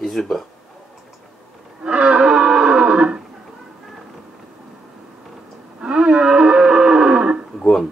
и зуба. Гон.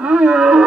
Mm-hmm.